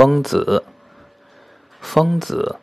风子，风子，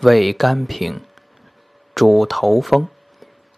味甘平，主头风，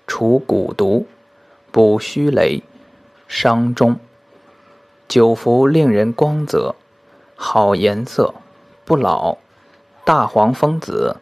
除蛊毒，补虚雷，伤中。久服令人光泽，好颜色，不老。大黄蜂子，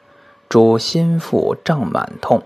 主心腹胀满痛，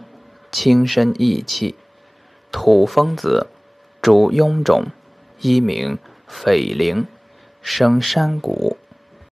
轻身益气。土蜂子，主臃肿，一名斐灵，生山谷。